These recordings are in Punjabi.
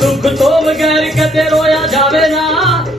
ਦੁੱਖ ਤੋਂ ਬਗੈਰ ਕਦੇ ਰੋਇਆ ਜਾਵੇ ਨਾ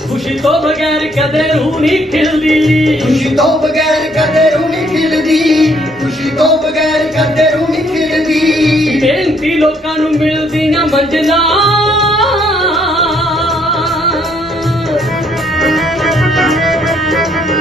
ਖੁਸ਼ੀ ਤੋਂ ਬਗੈਰ ਕਦੇ ਰੂਹ ਨਹੀਂ ਖਿਲਦੀ। ਖੁਸ਼ੀ ਤੋਂ ਬਗੈਰ ਕਦੇ ਰੂਹ ਨਹੀਂ ਖਿਲਦੀ ਖੁਸ਼ੀ ਤੋਂ ਬਗੈਰ ਕਦੇ ਰੂਹ ਨਹੀਂ ਖਿਲਦੀ। ਮਿਹਨਤੀ ਲੋਕਾਂ ਨੂੰ ਮਿਲਦੀ ਨਾ ਮੰਜ਼ਲਾਂ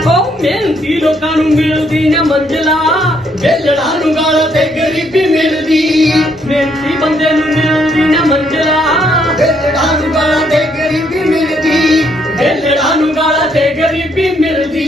ਉਹ ਮਿਹਨਤੀ ਲੋਕਾਂ ਨੂੰ ਮਿਲਦੀ ਨਾ ਮੰਜ਼ਲਾਂ ਵੇਲੜਾਂ ਨੂੰ ਗਾਲਾਂ ਤੇ ਗਰੀਬੀ ਮਿਲਦੀ। ਮਿਹਨਤੀ ਬੰਦੇ ਨੂੰ ਮਿਲਦੀ ਨਾ ਮੰਜ਼ਲਾਂ। ਵੇਲੜਾਂ ਨੂੰ ਗਾਲਾਂ ਤੇ ਗਰੀਬੀ ਮਿਲਦੀ। ਵੇਲੜਾਂ ਨੂੰ ਗਾਲਾਂ ਤੇ ਗਰੀਬੀ ਮਿਲਦੀ।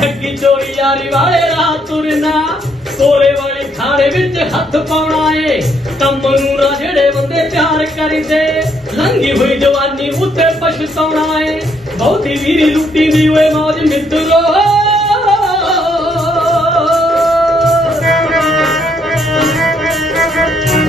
ਠੱਗੀ ਚੋਰੀ ਯਾਰੀ ਵਾਲੇ ਰਾਹ ਤੁਰਨਾ। ਕੋਲੇ ਵਾਲੇ ਖਾਣੇ ਵਿੱਚ ਹੱਥ ਪਾਉਣਾ ਏ ਕੰਮ ਨੂੰ ਨਾ ਜਿਹੜੇ ਬੰਦੇ ਪਿਆਰ ਕਰਦੇ ਲੰਗੀ ਹੋਈ ਜਵਾਨੀ ਉੱਤੇ ਪਛਤਾਉਣਾ ਏ ਬਹੁਤੀ ਵੀਰੀ ਲੁੱਟੀ ਦੀ ਓਏ ਮੌਜ ਮਿੱਤਰੋ।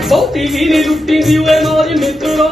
ਬਹੁਤੀ ਵੀਰੀ ਲੁੱਟੀ ਦੀ ਓਏ ਮੌਜ ਮਿੱਤਰੋ।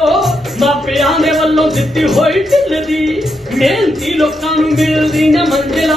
ਮਾਪਿਆਂ ਦੇ ਵੱਲੋਂ ਦਿੱਤੀ ਹੋਈ ਢਿੱਲ ਦੀ, ਮਿਹਨਤੀ ਲੋਕਾਂ ਨੂੰ ਮਿਲਦੀ ਨਾ ਮੰਜ਼ਿਲਾਂ।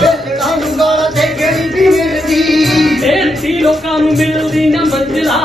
ਵੇਲੜਾਂ ਨੂੰ ਗਾਲਾਂ ਮਿਹਨਤੀ ਲੋਕਾਂ ਨੂੰ ਮਿਲਦੀ ਨਾ ਮੰਜਲਾ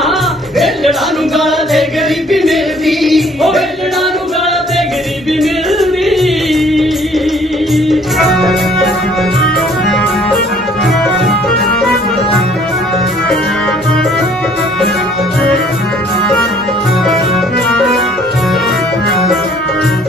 ਵੇਲੜਾਂ ਨੂੰ ਗਾਲਾਂ ਤੇ ਗਰੀਬੀ ਮਿਲਦੀ। ਉਹ ਵੇਲੜਾਂ ਨੂੰ ਗਾਲਾਂ ਤੇ ਗਰੀਬੀ ਮਿਲਦੀ।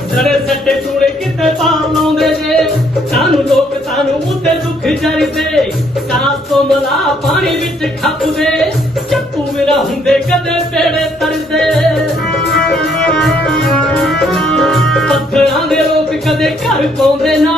ਜਿਹੜੇ ਸੱਟੇ ਚੂੜੇ ਕਿਤੇ ਪਾਉ ਲਾਉਂਦੇ ਨੇ ਸਾਨੂੰ ਲੋਕ ਸਾਨੂੰ ਉੱਤੇ ਦੁੱਖ ਚੜਦੇ ਕਾਸ ਤੋਂ ਮਲਾ ਪਾਣੀ ਵਿੱਚ ਖੱਪਦੇ, ਚੱਪੂ ਮੇਰਾ ਹੁੰਦੇ ਕਦੇ ਪੇੜੇ ਤਰਦੇ। ਪੱਥਰਾਂ ਦੇ ਲੋਕ ਕਦੇ ਘਰ ਪਾਉਂਦੇ ਨਾ।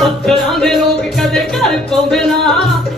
ਪੱਥਰਾਂ ਦੇ ਲੋਕ ਕਦੇ ਘਰ ਪਾਉਂਦੇ ਨਾ।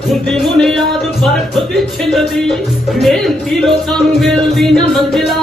ਹੁੰਦੀ ਮੁਨਿਆਦ ਬਰਫ਼ ਦੀ ਛਿੱਲਦੀ ਮਿਹਨਤੀ ਲੋਕਾਂ ਨੂੰ ਮਿਲਦੀ ਨਾ ਮੰਜ਼ਿਲਾ।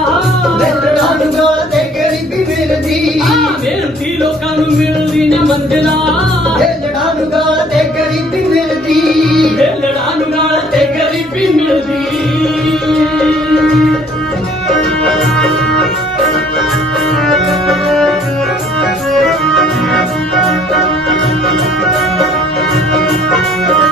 ਮਿਲਦੀ ਆ ਮਿਹਨਤੀ ਲੋਕਾਂ ਨੂੰ ਮਿਲਦੀ ਨਾ ਮੰਜ਼ਿਲਾ ਵੇਲੜਾਂ ਨੂੰ ਗਾਲਾਂ ਤੇ ਗਰੀਬੀ ਮਿਲਦੀ। ਵੇਲੜਾਂ ਨੂੰ ਨਾਲ ਤੇ ਗਰੀਬੀ ਮਿਲਦੀ।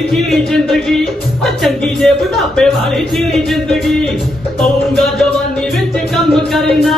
ਵਾਲੀ ਜੀਣੀ ਜ਼ਿੰਦਗੀ, ਆ ਚੰਗੀ ਜੇ ਬੁਢਾਪੇ ਵਾਲੀ ਜੀਣੀ ਜ਼ਿੰਦਗੀ। ਪਊਗਾ ਜਵਾਨੀ ਵਿੱਚ ਕੰਮ ਕਰਨਾ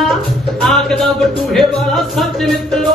ਆਖਦਾ ਬਟੂਹੇ ਵਾਲਾ ਸੱਚ ਮਿੱਤਰੋ।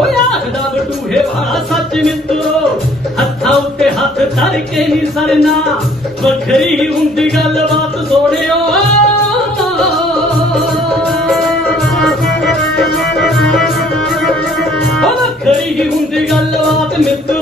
ਓਏ ਆਖਦਾ ਬਟੂਹੇ ਵਾਲਾ ਸੱਚ ਮਿੱਤਰੋ, ਹੱਥਾਂ ਉੱਤੇ ਹੱਥ ਧਰ ਕੇ ਨਹੀਂ ਸਰਨਾ ਵੱਖਰੀ ਹੁੰਦੀ ਗੱਲਬਾਤ ਸੋਹਣਿਓ। ਵੱਖਰੀ ਹੀ ਹੁੰਦੀ ਗੱਲਬਾਤ ਮਿੱਤਰੋ।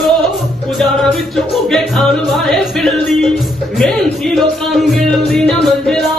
ਉਜਾੜਾ ਵਿੱਚ ਉੱਗੇ ਖਾਣ ਵਾਲੇ ਫਿਰਦੀ ਮਿਹਨਤੀ ਲੋਕਾਂ ਨੂੰ ਮਿਲਦੀ ਨਾ ਮੰਜ਼ਿਲਾ।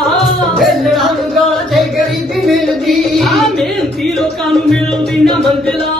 ਵੇਲੜਾਂ ਨੂੰ ਗਾਲਾਂ ਤੇ ਗਰੀਬੀ ਮਿਲਦੀ। ਆ ਮਿਹਨਤੀ ਲੋਕਾਂ ਨੂੰ ਮਿਲਦੀ ਨਾ ਮੰਜ਼ਿਲਾ।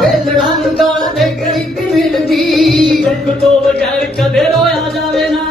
ਵੇਲੜਾਂ ਨੂੰ ਗਾਲਾਂ ਤੇ ਗਰੀਬੀ ਮਿਲਦੀ। ਦੁੱਖ ਤੋਂ ਬਗੈਰ ਕਦੇ ਰੋਇਆ ਜਾਵੇ ਨਾ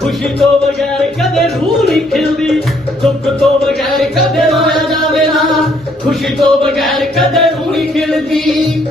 ਖੁਸ਼ੀ ਤੋਂ ਬਗੈਰ ਕਦੇ ਰੂਹ ਨਹੀਂ ਖਿਲਦੀ। ਦੁੱਖ ਤੋਂ ਬਗੈਰ ਕਦੇ ਰੋਇਆ ਜਾਵੇ ਨਾ ਖੁਸ਼ੀ ਤੋਂ ਬਗੈਰ ਕਦੇ ਰੂਹ ਨਹੀਂ ਖਿਲਦੀ।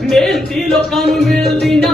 ਮਿਹਨਤੀ ਲੋਕਾਂ ਨੂੰ ਮਿਲਦੀ ਨਾ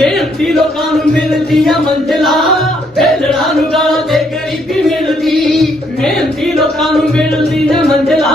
ਮਿਹਨਤੀ ਲੋਕਾਂ ਨੂੰ ਮਿਲਦੀਆਂ ਮੰਜ਼ਲਾ ਵੇਲੜਾ ਨੂੰ ਗਾਲਾਂ ਤੇ ਗਰੀਬੀ ਮਿਲਦੀ। ਮਿਹਨਤੀ ਲੋਕਾਂ ਨੂੰ ਮਿਲਦੀ ਨੇ ਮੰਜ਼ਲਾ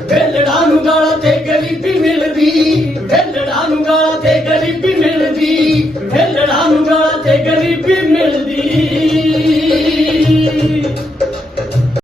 ਵੇਲੜਾ ਨੂੰ ਗਾਲਾਂ ਤੇ ਗਰੀਬੀ ਮਿਲਦੀ। ਵੇਲੜਾ ਨੂੰ ਗਾਲਾਂ ਤੇ ਗਰੀਬੀ ਮਿਲਦੀ ਵੇਲੜਾ ਨੂੰ